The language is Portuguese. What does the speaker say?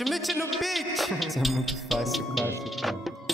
Schmidt no beat! Isso é muito fácil, cara.